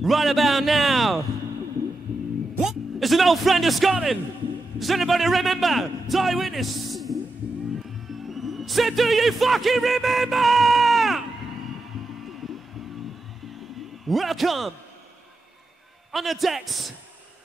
Right about now. It's an old friend of Scotland. Does anybody remember? Dyewitness. Said, do you fucking remember? Welcome on the decks,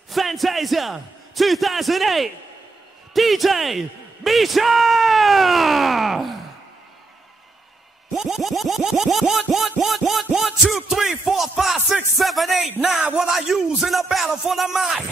Fantazia 2008, DJ Misha! Six, seven, eight, nine. What I use in a battle for the mic.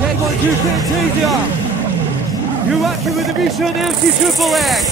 Take one, two, Fantazia. You're rocking with the Misha and MC Triple X.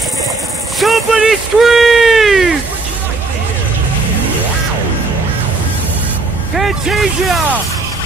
Somebody scream! Fantazia,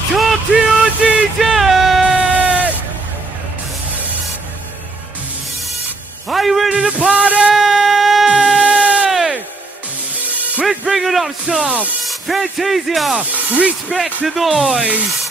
talk to your DJ! Are you ready to party? Let's bring it up some. Fantazia, respect the noise.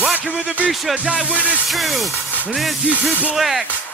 Rocking with the Misha, Dyewitness Crew, and NT Triple X.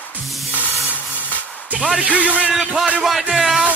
Party crew, you're ready to party right now?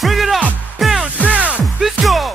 Bring it up, bounce, bounce, let's go.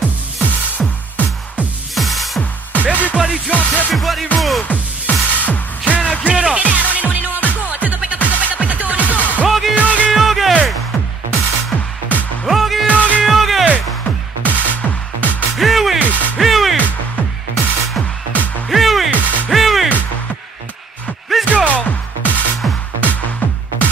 Everybody jump, everybody move. Can I get up?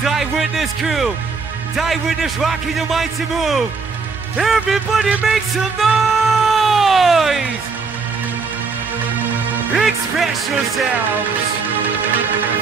Dyewitness crew. Dyewitness rocking your mind to move. Everybody make some noise! Express yourselves!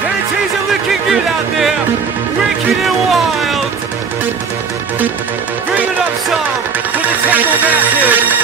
Fantazia looking good out there! Wicked and wild! Bring it up some for the Temple Massive!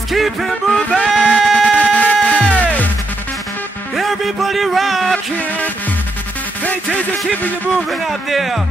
Just keep it moving! Everybody rocking! Fantazia keeping it moving out there!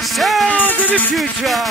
Sounds of the future!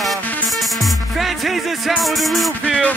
Fantazia sound with the real feel!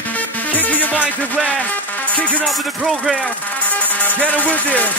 Kicking your mind to blast! Kicking up with the program! Get it with this!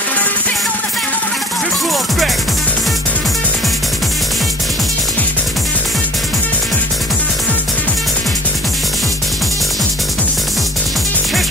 Full effect!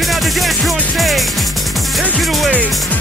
Taking out the dance on stage. Take it away.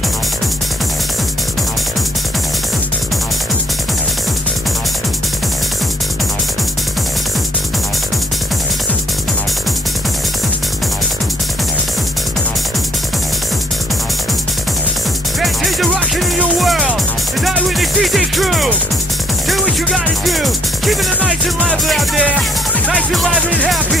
Do what you gotta do. Keeping it nice and lively out there. Nice and lively and happy.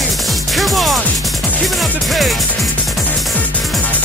Come on. Keeping up the pace.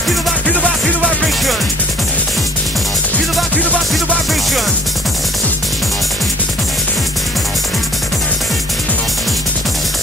Feel the vibe, feel the vibe, feel the vibration. Feel the vibe, feel the vibe, feel the vibration.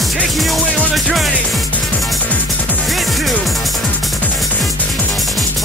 Taking you away on a journey into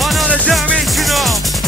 another dimensional.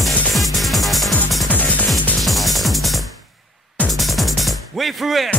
Wait for it.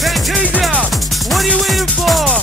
Fantazia, what are you waiting for?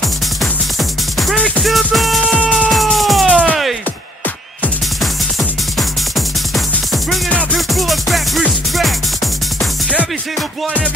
Make some noise! Bring it up in full effect, respect. Every single boy and every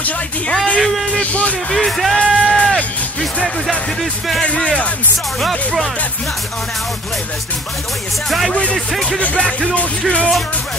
Would you like to hear Are you ready for the music? Respect goes out to this man hey, here. I'm sorry, up babe, front. that's not on our playlist. And by the way, it sounds Dyewitness taking it back to the old school.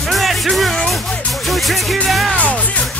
And that's the rule. So check it out.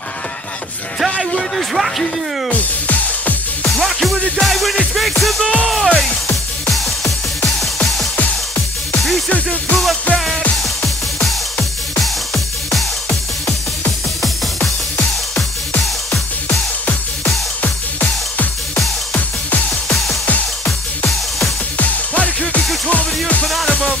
youth phenomenon.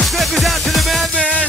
Respect goes out to the madman.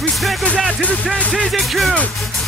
Respect goes out to the Fantasy crew.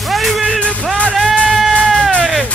Are you ready to party?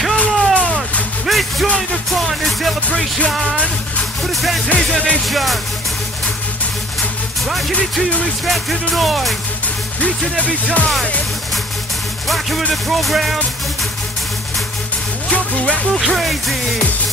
Come on, let's join the fun and celebration for the Fantazia Nation. Rocking it to you, respecting the noise, each and every time. Rocking with the program, jump around crazy.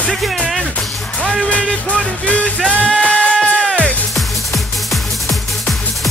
once again. Are you ready for the music?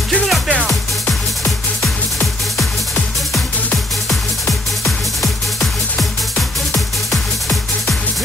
Give it up now.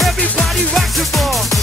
Everybody rocks the ball.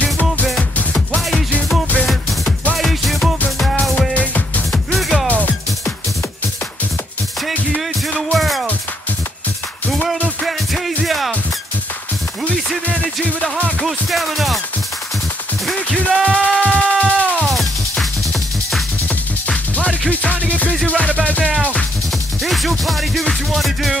It's time to get busy right about now. It's your party, do what you want to do.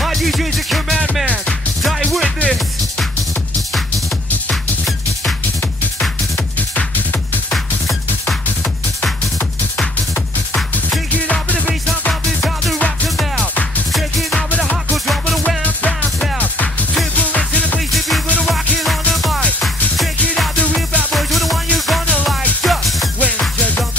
My DJ's a command man.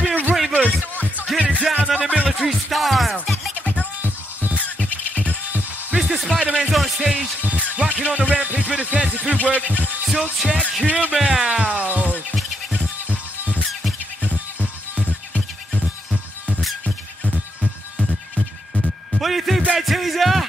Of Ravers, getting down on the military style. Mr. Spider-Man's on stage, rocking on the rampage with his fancy footwork. So check him out. What do you think, Fantazia?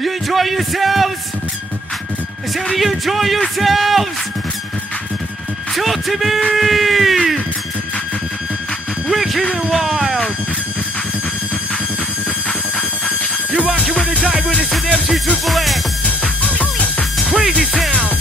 You enjoy yourselves? I said, do you enjoy yourselves? Talk to me! Wicked and wild! You're rocking with the diamond, it's an MC Triple X. Crazy sound!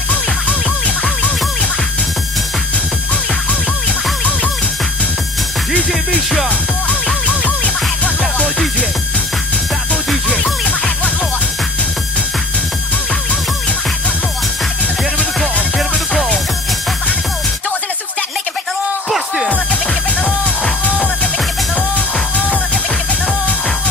DJ Misha!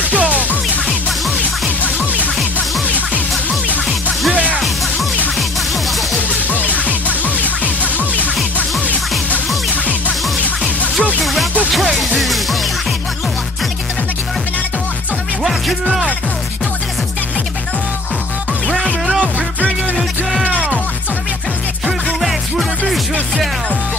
Let's go.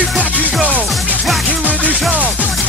We fucking go. Rocking with the show.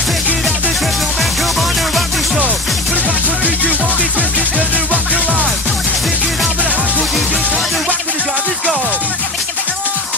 Take it out the tempo, man. Come on and rock the show. Put it back with me, you won't be twisted, turn and rock your life. Take it out with a hardcore DJ, time to rock with the drive. Let's go.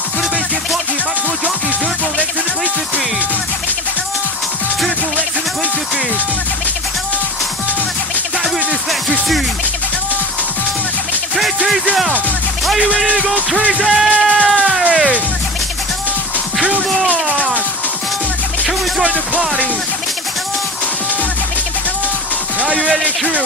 Put the bass get funky, Maxwell Junkie, Triple X in the place to be. Triple X in the place to be. That witness that you see. Hey, Taser, are you ready to go crazy? Come the party. Are you ready, crew?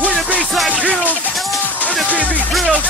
When the baseline kills and the beat beat drills.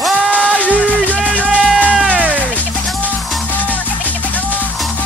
Are you ready?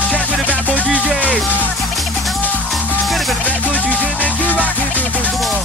Check with the bad boy DJ. Get a bit of bad boy DJ, man. Keep rocking. Come on.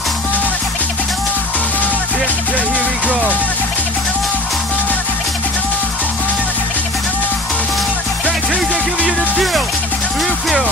Yeah, yeah, here we go. TJ giving you the feel, the real feel.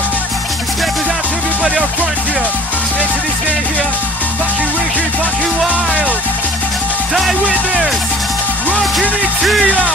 Respect goes out to everybody up front here. Respect to this man here. Fucking wicked, fucking wild. Dyewitness. Rocking it to ya.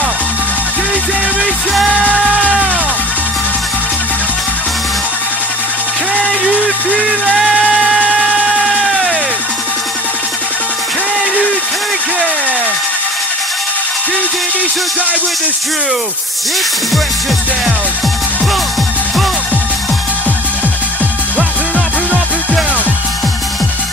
DJ Michelle. Can you feel it? DJ Misha Dyewitness Crew, express yourself. Boom,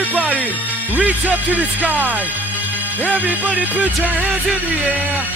Everybody, reach up to the sky. Everybody put your hands in the air.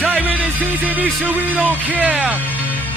Diamond is easy, me sure we don't care.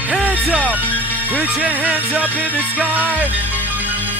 Hands up, put your hands up in the sky.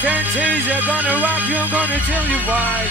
Fantazia gonna rock you, I'm gonna tell you why.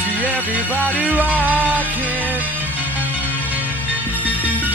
See everybody rocking.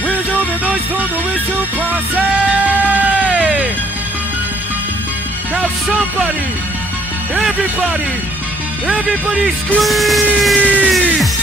Where's all the noise from the whistle posse? Now somebody, everybody, everybody scream!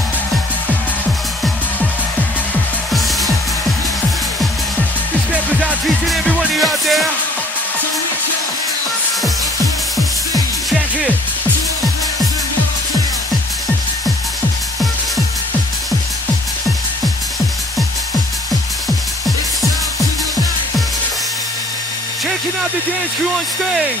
Checking out the dance crew on stage.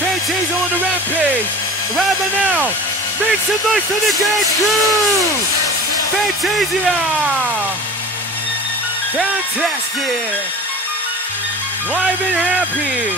Fantazia on the rampage. Right now, make some noise for the dance crew. Fantazia. Fantastic. Live and happy.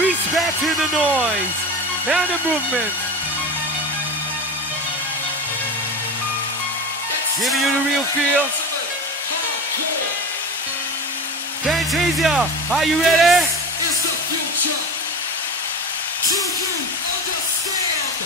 Respect to the noise and the movement. Giving you the real feel. Fantazia, are you ready? It's the future. Do you understand?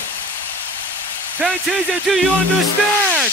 Fantazia, do you understand?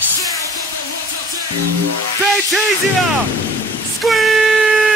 Sound of the Rotterdam. Fantazia, scream!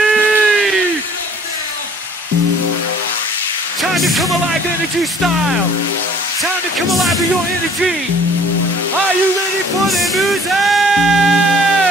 Time to come alive, energy style. Time to come alive with your energy. Are you ready for the music?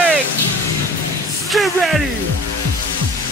Get ready.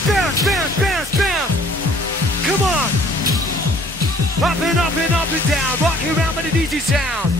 Bounce, bounce, bounce, bounce. Come on. Up and up and up and down. Rocking around with the DJ sound.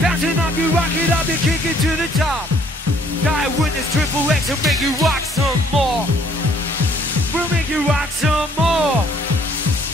Bouncing up, you rock it up, you kick it to the top. Die witness triple X will make you rock some more. We'll make you rock some more.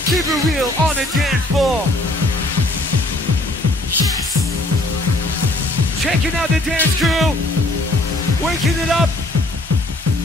Keep it real on the dance floor. Checking out the dance crew. Waking it up.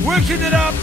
Waking it up.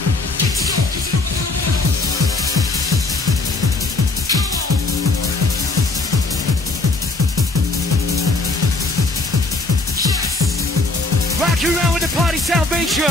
Rocking around with the party salvation.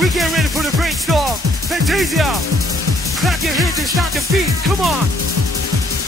We get ready for the brainstorm. Fantazia. Clap your hands and stomp your feet. Come on.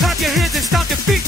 Clap your hands and stomp your feet.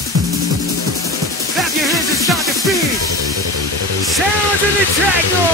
Of the techno.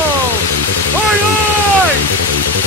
Oi, oi.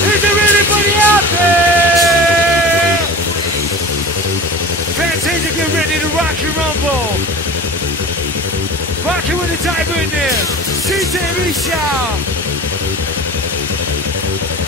Is there anybody out there? Fantazia, get ready to rock and rumble. Rocking with the tiger in there. CJ Misha.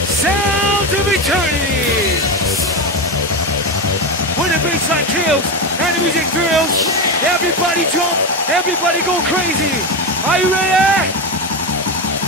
Sounds of eternity. When the bassline kills and the music thrills, everybody jump, everybody go crazy. Are you ready?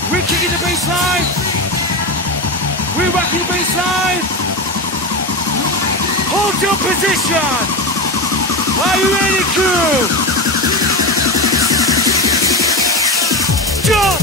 We're kicking the bassline. We're rocking the bassline. Hold your position. Are you ready, crew? Jump!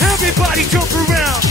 Everybody jump around.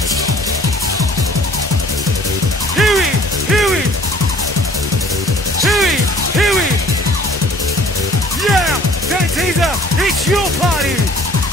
It's your party.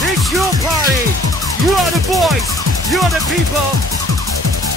It's your party. You are the boys. You are the people.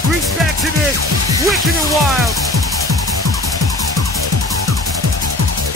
Respect to this. Wicked and wild.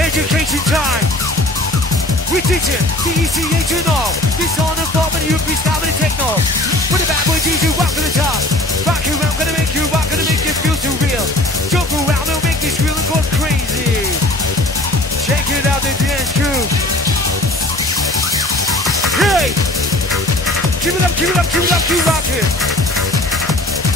Education time. We teaching DECH and all. This on and form and you freestyle the techno. With the bad boy DJ rock to the top. Rock around, gonna make you rock, gonna make you feel too real. Jump around, we'll make this real and go crazy. Check it out, the dance crew. Hey! Keep it up, keep it up, keep it up, keep rocking.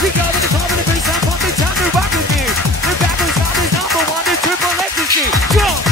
We got the top of the bass, I'm pumping time to rock with me. The backwards got is number one, the triple ecstasy. Jump!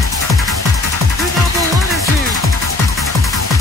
The number one is you.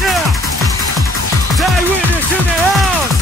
Yeah! Dyewitness in the house!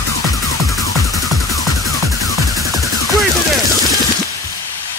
Breathing it!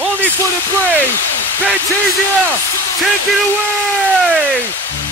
Only for the brave! Fantazia! Take it away!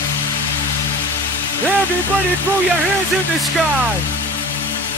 Everybody throw your hands in the sky!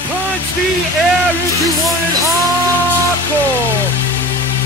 Punch the air if you want it hardcore!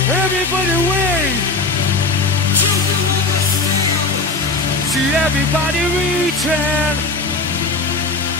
Everybody wave! See everybody reaching!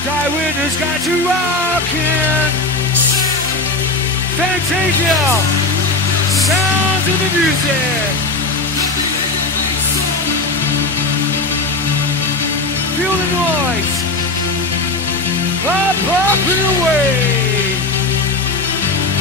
Dyewitness got you rocking! Fantazia! Sounds of the music! Feel the noise! Up, up and away!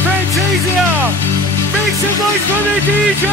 Fantazia! Make some noise for the DJ!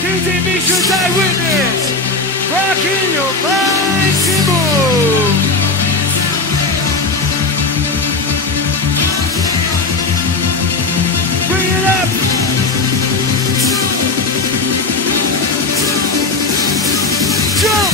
DJ Misha Dyewitness! Rocking your mind to move! Bring it up! Jump!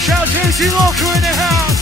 Shout JC Locker in the house!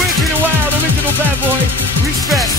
Wicked and wild, original bad boy. Respect.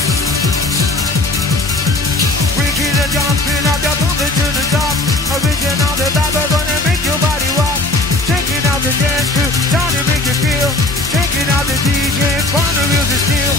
Wicked and jumping up, you're pumping to the top. Original, the bad boy gonna make your body rock. Taking out the dance crew, time to make you feel. Taking out the DJ, from the wheels of steel.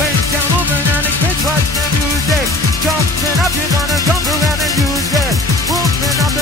Way down, moving and expense watching the music. Jumping up, you're gonna jump around.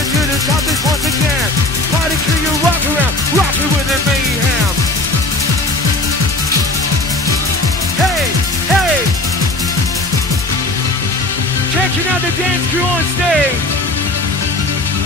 Moving up into the top once again. Party crew, you rock around, with the mayhem. Hey, hey! Checking out the dance crew on stage.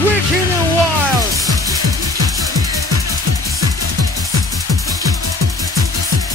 Wicked and wild.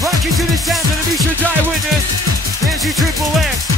Rocking to the sound of the Misha Dyewitness. Nancy Triple X.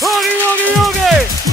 Oogie, oogie, oogie!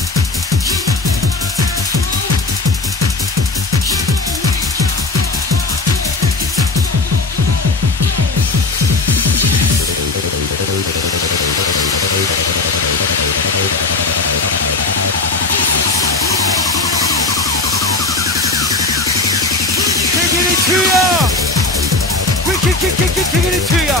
Kicking it to ya!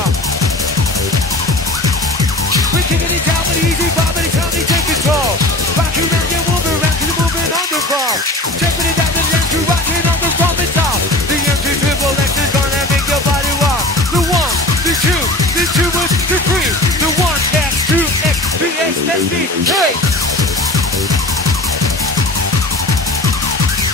We're kicking it down with easy bob and time they take control. Rocking around, you move around, you're moving on the ball. Checking it down the dance crew, rocking on the from the top. The empty triple X is gonna make your body rock. The one, the two, the two was the three. The one, X, two, X, three, X, that's me. Hey!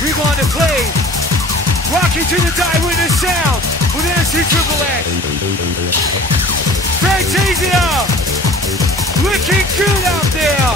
We gonna play Rocking to the die with the sound with X. Fantazia! Looking good out there!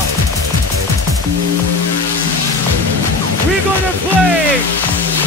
We're gonna play!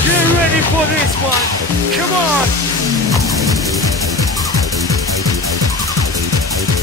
Get ready for this one! Come on!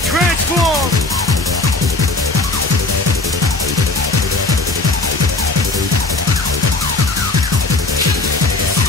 Transform!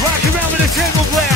Rock around with a tangle blast.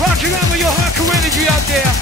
Rock around with your hardcore energy out there.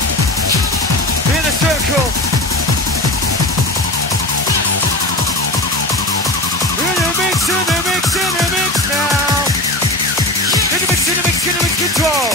In a circle. In the mix, in the mix, in the mix now. In the mix, in the mix, in the mix control.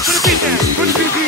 For the beat man, for the BPM. In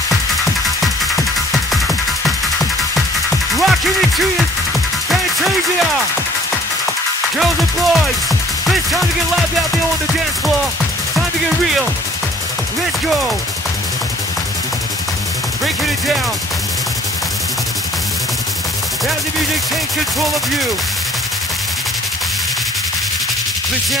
Listen.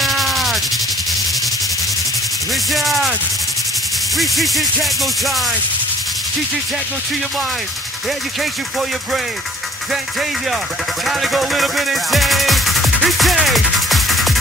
Listen. We teaching techno time. Teaching techno to your mind. The Education for your brain. Fantazia. Time to go a little bit insane. Insane.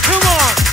Come on.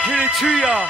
Breaking it to ya.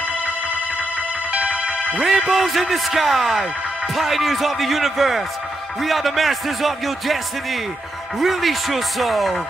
Rainbows in the sky, pioneers of the universe. We are the masters of your destiny. Release your soul.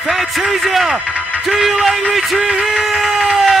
Fantazia, do you like what you hear?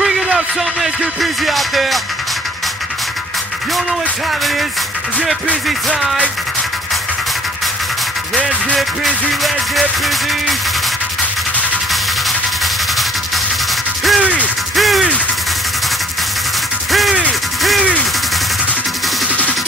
Bring it up, some let's busy out there. You all know what time it is. It's your busy time. Get busy, let's get busy. Here we, here we.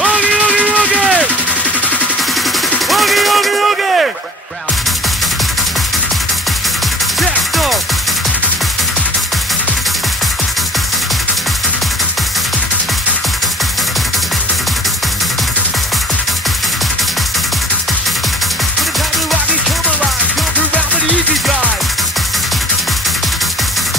Oogie, oogie, oogie. Oogie, oogie, oogie.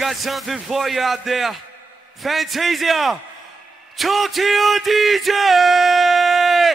Got something for you out there. Fantazia, talk to your DJ.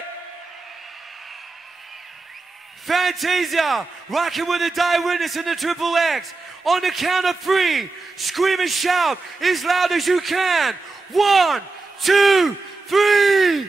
Fantazia, rocking with the Dyewitness and the Triple X. On the count of three, scream and shout as loud as you can. One, two, three.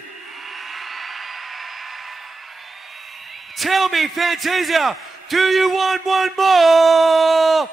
Tell me, Fantazia, do you want one more?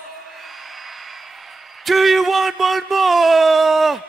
Do you want one more?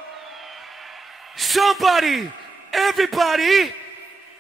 Somebody, everybody,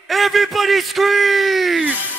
Everybody scream!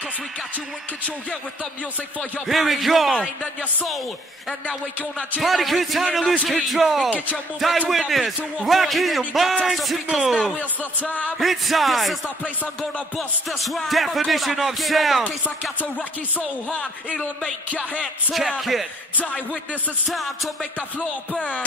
Bring it on down because we got you in control. Yeah, with the music for your Here we go. your mind, and your soul. And now we gonna Party crew, generate time to lose control. get your movement Dyewitness, rocking your mind to move. now is the time. Inside. This is the place I'm gonna bust this rhyme. Definition of sound. Case I got to rock you so hard, it'll make your head turn. Check it. Dyewitness, it's time to make the floor burn.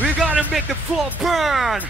We gotta make the floor burn.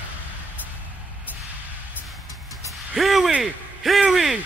Here we, here we,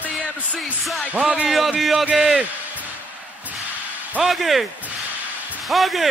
the MC cyclone. Yogi, yogi, yogi. Yogi, yogi.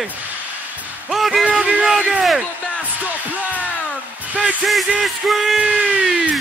Yogi, yogi, yogi. The master plan. Fantazia scream!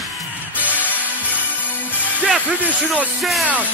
Definition of sound.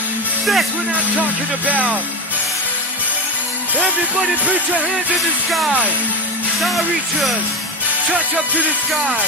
That's what I'm talking about. Everybody put your hands in the sky. Star reachers, touch up to the sky.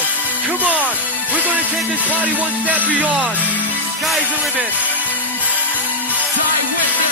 Come on, we're gonna take this party one step beyond. Sky's the limit.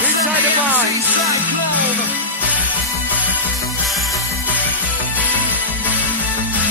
Inside the mind.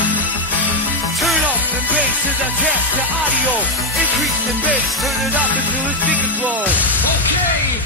Turn up the bass is attached to audio. Increase the bass, turn it up until the speakers blow. Okay,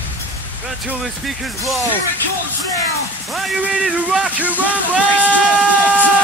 Until the speakers blow. here it comes now. Are you ready to rock and rumble?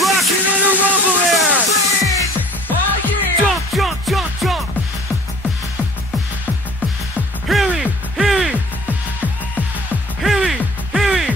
Rocking on the rumble. Jump, jump, jump, jump. Hear me, hear me. Hear me, hear me.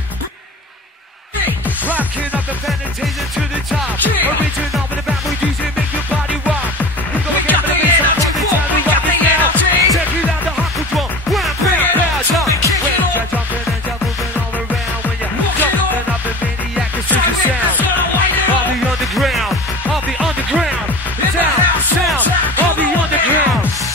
Rocking up the Fantazia to the top. Original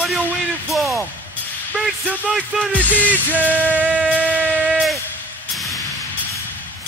What are you waiting for? Make some noise for the DJ.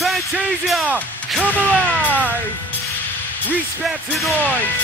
Fantazia, come alive. Respect the noise.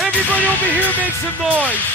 Everybody over here make some noise.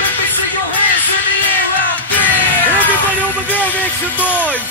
Let me see your hands in the air out there. Everybody over there make some noise.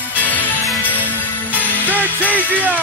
Fantazia,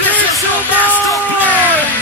This is your master plan.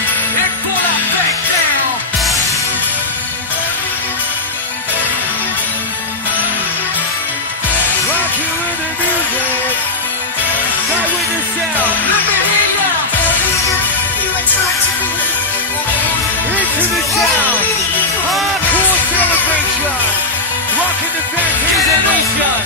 The Fantazia Nation.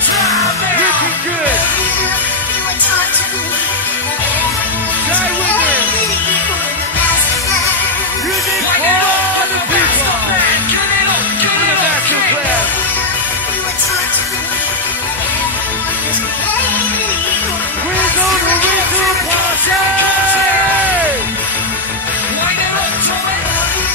Looking good.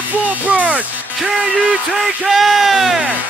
Burn! Can you take it?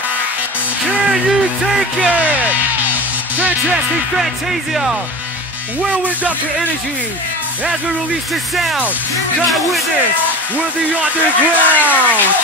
Can you take it? Fantastic Fantazia! Whirlwind Dr. Energy as we release the sound. God witness with the underground.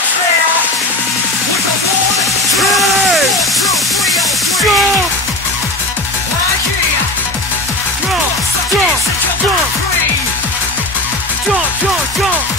Hey! Jump! Jump! Jump! Jump! Jump! Jump! Jump!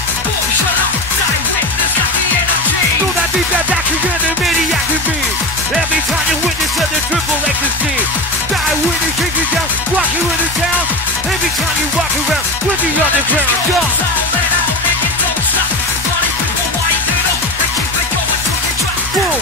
Throw that again, the maniac in me. Every time you witness to the triple ecstasy. Die with it, kick down, rocking with the town. Every time you walk around with the. Jump! Boom!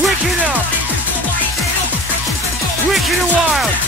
Wicked up! Wicked and wild!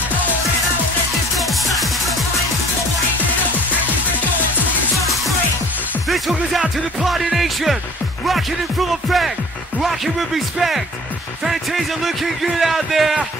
This one goes out to the party nation. Rocking in full effect. Rocking with respect. Fantazia looking good out there.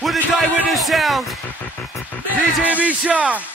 With a Dyewitness sound. DJ Misha.